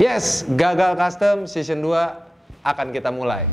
Yes, Gagal Custom Season 2 akan kita mulai.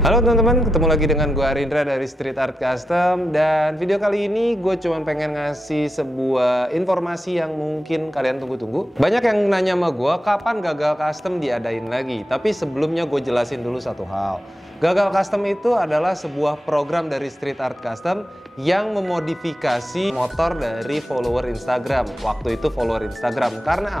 Halo teman-teman, ketemu lagi dengan gue Arindra dari Street Art Custom Dan video kali ini gue cuma pengen ngasih sebuah informasi yang mungkin kalian tunggu-tunggu Banyak yang nanya sama gue, kapan gagal custom diadain lagi? Tapi sebelumnya gue jelasin dulu satu hal Gagal Custom itu adalah sebuah program dari Street Art Custom yang memodifikasi motor dari follower Instagram. Waktu itu follower Instagram. Karena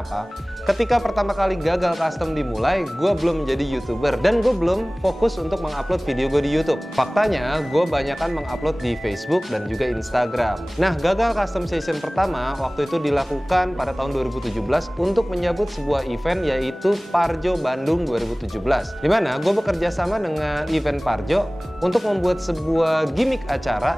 apa? Ketika pertama kali Gagal Custom dimulai, gue belum menjadi YouTuber dan gue belum fokus untuk mengupload video gue di YouTube. Faktanya, gue banyakkan mengupload di Facebook dan juga Instagram. Nah, Gagal Custom Session pertama waktu itu dilakukan pada tahun 2017 untuk menyambut sebuah event yaitu Parjo Bandung 2017. Di mana gue bekerja sama dengan event Parjo untuk membuat sebuah gimmick acara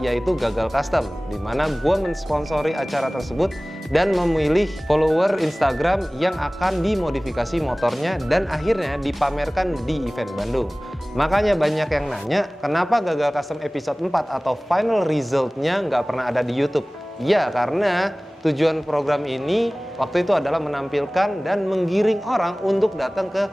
yaitu Gagal Custom di mana gue mensponsori acara tersebut dan memilih follower Instagram yang akan dimodifikasi motornya dan akhirnya dipamerkan di event Bandung. Makanya banyak yang nanya kenapa Gagal Custom episode 4 atau final resultnya nggak pernah ada di YouTube. Ya karena tujuan program ini waktu itu adalah menampilkan dan menggiring orang untuk datang ke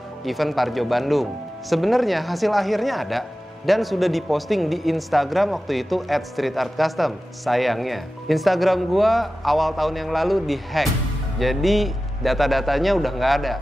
event Parjo Bandung. Sebenarnya hasil akhirnya ada dan sudah diposting di Instagram waktu itu at Street Art Custom. Sayangnya, Instagram gua awal tahun yang lalu dihack. Jadi data-datanya udah nggak ada.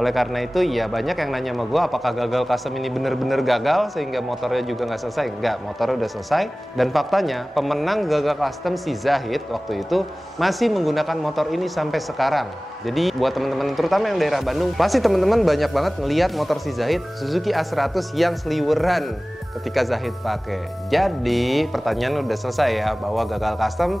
Oleh karena itu, ya banyak yang nanya sama gue apakah gagal custom ini bener-bener gagal sehingga motornya juga nggak selesai. Enggak, motornya udah selesai. Dan faktanya, pemenang gagal custom si Zahid waktu itu masih menggunakan motor ini sampai sekarang. Jadi buat teman-teman terutama yang daerah Bandung, pasti teman-teman banyak banget ngelihat motor si Zahid Suzuki A100 yang seliweran ketika Zahid pakai. Jadi pertanyaan udah selesai ya bahwa gagal custom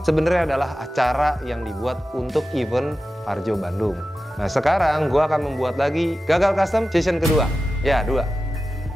sebenarnya adalah acara yang dibuat untuk event Parjo Bandung. Nah sekarang gue akan membuat lagi gagal custom season kedua. Ya dua.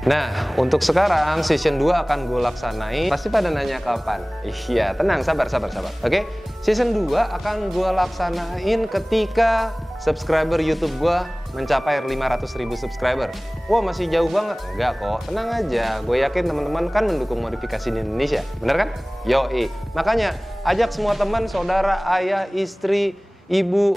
Nah untuk sekarang season 2 akan gue laksanain. Pasti pada nanya kapan? Iya tenang sabar sabar sabar. Oke season 2 akan gue laksanain ketika subscriber YouTube gue mencapai 500 ribu subscriber. Wah masih jauh banget. Enggak kok, tenang aja. Gue yakin teman-teman kan mendukung modifikasi di Indonesia. Bener kan? Yoi. Makanya ajak semua teman, saudara, ayah, istri, ibu,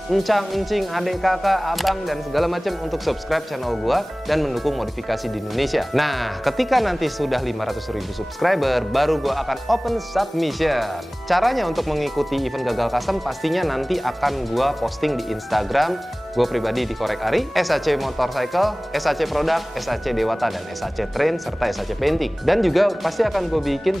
encang, encing, adik, kakak, abang, dan segala macam untuk subscribe channel gua dan mendukung modifikasi di Indonesia. Nah, ketika nanti sudah 500 ribu subscriber, baru gua akan open submission. Caranya untuk mengikuti event gagal custom pastinya nanti akan gua posting di Instagram gue pribadi di Korek Ari, SAC Motorcycle, SAC Produk, SAC Dewata, dan SAC Train, serta SAC Painting. Dan juga pasti akan gue bikin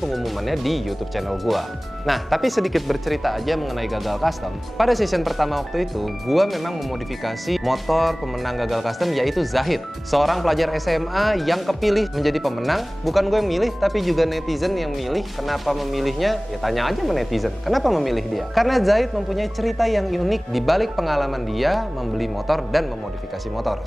pengumumannya di YouTube channel gue. Nah, tapi sedikit bercerita aja mengenai gagal custom. Pada season pertama waktu itu, gue memang memodifikasi motor pemenang gagal custom yaitu Zahid. Seorang pelajar SMA yang kepilih menjadi pemenang, bukan gue yang milih, tapi juga netizen yang milih. Kenapa memilihnya? Ya tanya aja sama netizen, kenapa memilih dia? Karena Zahid mempunyai cerita yang unik di balik pengalaman dia membeli motor dan memodifikasi motor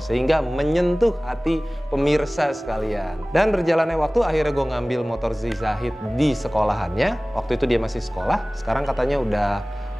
sehingga menyentuh hati pemirsa sekalian. Dan berjalannya waktu akhirnya gue ngambil motor Z Zahid di sekolahannya. Waktu itu dia masih sekolah sekarang katanya udah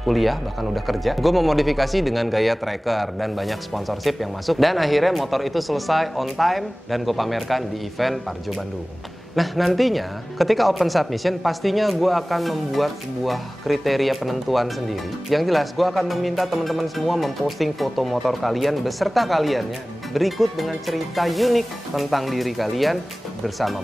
kuliah bahkan udah kerja. Gue memodifikasi dengan gaya tracker dan banyak sponsorship yang masuk. Dan akhirnya motor itu selesai on time dan gue pamerkan di event Parjo Bandung Nah nantinya ketika open submission pastinya gue akan membuat sebuah kriteria penentuan sendiri. Yang jelas gue akan meminta teman-teman semua memposting foto motor kalian beserta kaliannya berikut dengan cerita unik tentang diri kalian bersama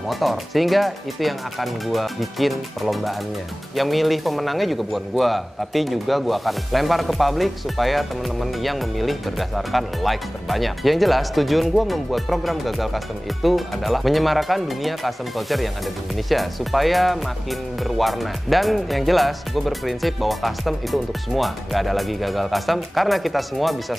motor. Sehingga itu yang akan gue bikin perlombaannya. Yang milih pemenangnya juga bukan gue, tapi juga gue akan lempar ke publik supaya teman-teman yang memilih berdasarkan like terbanyak. Yang jelas tujuan gue membuat program Gagal Custom itu adalah menyemarakan dunia custom culture yang ada di Indonesia supaya makin berwarna. Dan yang jelas gue berprinsip bahwa custom itu untuk semua. Nggak ada lagi gagal custom karena kita semua bisa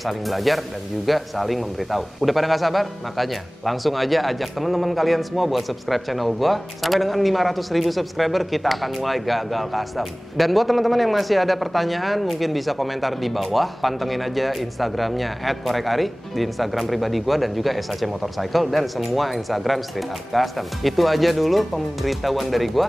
saling belajar dan juga saling memberitahu. Udah pada nggak sabar? Makanya langsung aja ajak teman-teman kalian semua buat subscribe channel gue. Sampai dengan 500 ribu subscriber kita akan mulai gagal custom. Dan buat teman-teman yang masih ada pertanyaan mungkin bisa komentar di bawah. Pantengin aja Instagramnya @korekari di Instagram pribadi gue dan juga SAC Motorcycle dan semua Instagram Street Art Custom. Itu aja dulu pemberitahuan dari gue.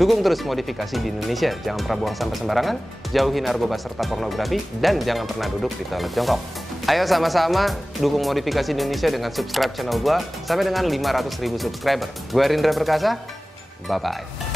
Dukung terus modifikasi di Indonesia, jangan pernah buang sampah sembarangan, jauhi narkoba serta pornografi, dan jangan pernah duduk di toilet jongkok. Ayo sama-sama dukung modifikasi Indonesia dengan subscribe channel gue sampai dengan 500 ribu subscriber. Gue Rindra Perkasa, bye-bye.